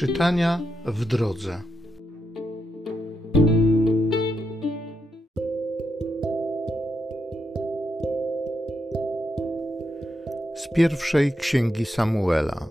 Czytania w drodze. Z pierwszej księgi Samuela.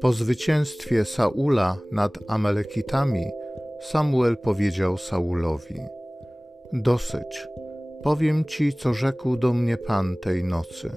Po zwycięstwie Saula nad Amalekitami, Samuel powiedział Saulowi: Dosyć, powiem ci, co rzekł do mnie Pan tej nocy.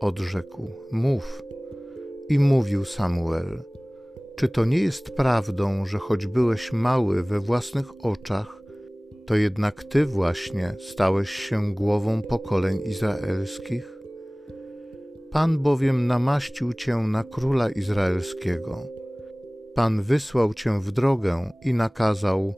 Odrzekł: Mów. I mówił Samuel: czy to nie jest prawdą, że choć byłeś mały we własnych oczach, to jednak ty właśnie stałeś się głową pokoleń izraelskich? Pan bowiem namaścił cię na króla izraelskiego. Pan wysłał cię w drogę i nakazał: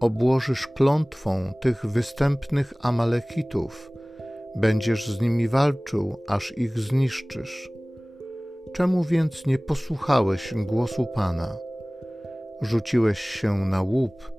Obłożysz klątwą tych występnych Amalekitów, będziesz z nimi walczył, aż ich zniszczysz. Czemu więc nie posłuchałeś głosu Pana? Rzuciłeś się na łup,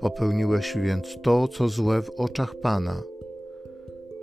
popełniłeś więc to, co złe w oczach Pana.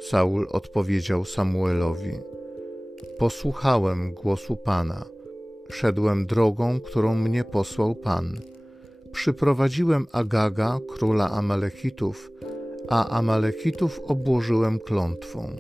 Saul odpowiedział Samuelowi: Posłuchałem głosu Pana, szedłem drogą, którą mnie posłał Pan. Przyprowadziłem Agaga, króla Amalekitów, a Amalekitów obłożyłem klątwą.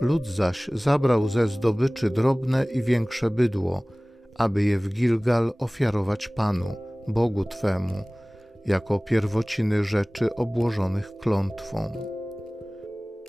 Lud zaś zabrał ze zdobyczy drobne i większe bydło, aby je w Gilgal ofiarować Panu, Bogu Twemu, jako pierwociny rzeczy obłożonych klątwą.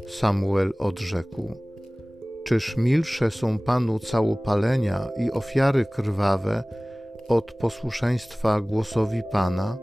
Samuel odrzekł: Czyż milsze są Panu całopalenia i ofiary krwawe od posłuszeństwa głosowi Pana?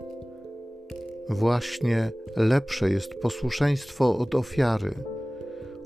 Właśnie lepsze jest posłuszeństwo od ofiary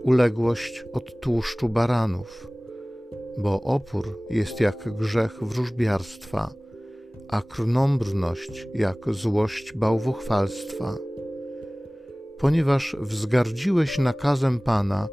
uległość od tłuszczu baranów, bo opór jest jak grzech wróżbiarstwa, a krnąbrność jak złość bałwochwalstwa. Ponieważ wzgardziłeś nakazem Pana,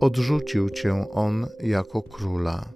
odrzucił cię on jako króla.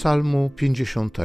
Psalmu 50.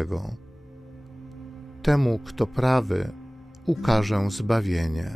Temu, kto prawy, ukażę zbawienie.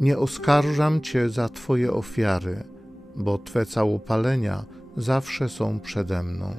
Nie oskarżam Cię za Twoje ofiary, bo Twe całopalenia zawsze są przede mną.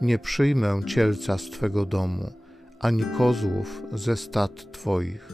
Nie przyjmę cielca z Twego domu, ani kozłów ze stad Twoich.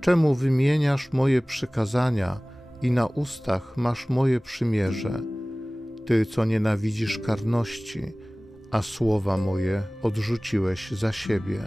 Czemu wymieniasz moje przykazania i na ustach masz moje przymierze? Ty, co nienawidzisz karności, a słowa moje odrzuciłeś za siebie.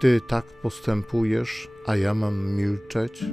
Ty tak postępujesz, a ja mam milczeć?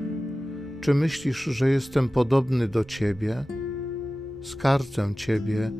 Czy myślisz, że jestem podobny do Ciebie? Skarcę Ciebie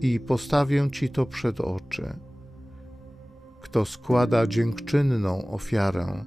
i postawię Ci to przed oczy. Kto składa dziękczynną ofiarę,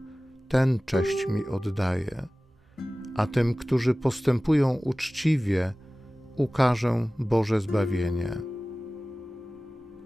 ten cześć mi oddaje, a tym, którzy postępują uczciwie, ukażę Boże zbawienie.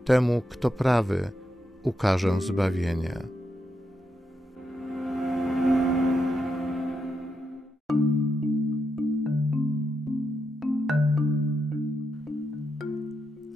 Temu, kto prawy, ukażę zbawienie.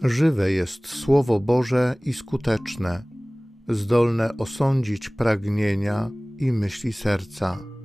Żywe jest Słowo Boże i skuteczne, zdolne osądzić pragnienia i myśli serca.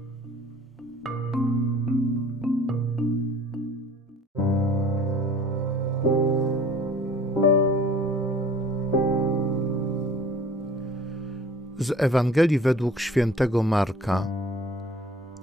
Z Ewangelii według świętego Marka.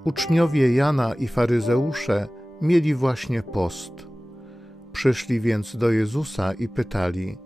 Uczniowie Jana i faryzeusze mieli właśnie post. Przyszli więc do Jezusa i pytali: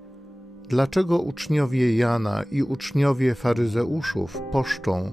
Dlaczego uczniowie Jana i uczniowie faryzeuszów poszczą,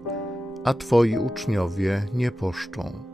a twoi uczniowie nie poszczą?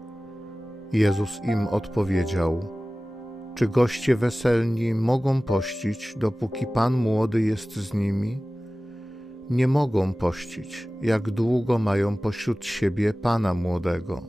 Jezus im odpowiedział: Czy goście weselni mogą pościć, dopóki pan młody jest z nimi? nie mogą pościć, jak długo mają pośród siebie pana młodego.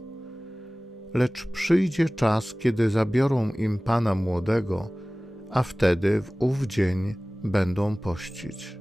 Lecz przyjdzie czas, kiedy zabiorą im pana młodego, a wtedy w ów dzień będą pościć.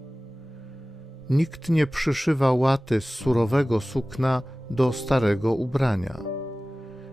Nikt nie przyszywa łaty z surowego sukna do starego ubrania.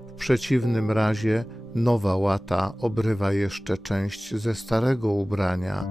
W przeciwnym razie nowa łata obrywa jeszcze część ze starego ubrania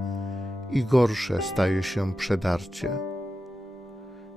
i gorsze staje się przedarcie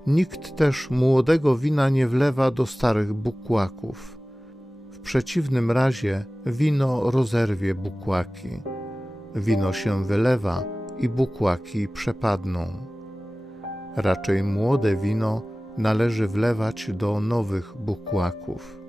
Nikt też młodego wina nie wlewa do starych bukłaków. W przeciwnym razie wino rozerwie bukłaki. Wino się wylewa i bukłaki przepadną. Raczej młode wino należy wlewać do nowych bukłaków.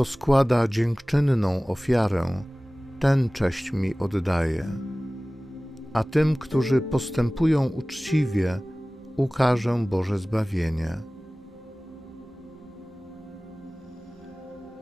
Kto składa dziękczynną ofiarę, ten cześć mi oddaje. A tym, którzy postępują uczciwie, ukażę Boże zbawienie.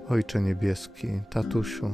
Ojcze Niebieski, tatusiu,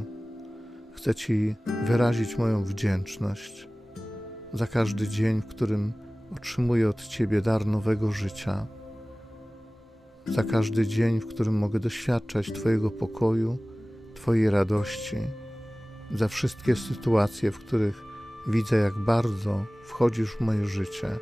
chcę Ci wyrazić moją wdzięczność za każdy dzień, w którym otrzymuję od Ciebie dar nowego życia za każdy dzień, w którym mogę doświadczać Twojego pokoju, Twojej radości, za wszystkie sytuacje, w których widzę, jak bardzo wchodzisz w moje życie,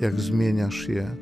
jak zmieniasz je,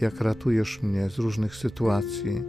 jak ratujesz mnie z różnych sytuacji,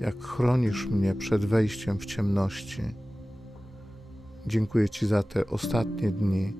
jak chronisz mnie przed wejściem w ciemności. Dziękuję Ci za te ostatnie dni,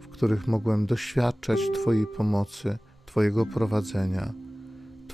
w których mogłem doświadczać Twojej pomocy, Twojego prowadzenia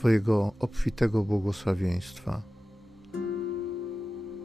Twojego obfitego błogosławieństwa.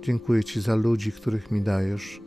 Dziękuję Ci za ludzi, których mi dajesz.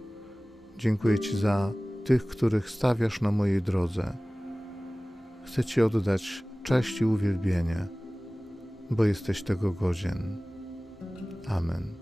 Dziękuję Ci za tych, których stawiasz na mojej drodze. Chcę Ci oddać cześć i uwielbienie, bo jesteś tego godzien. Amen.